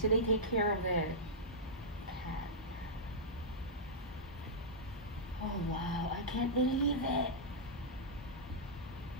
So they take care of the cat. Oh, wow. I can't believe it.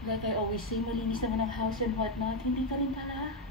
Like I always say, malinis naman ang house and whatnot. Hindi pa rin pala.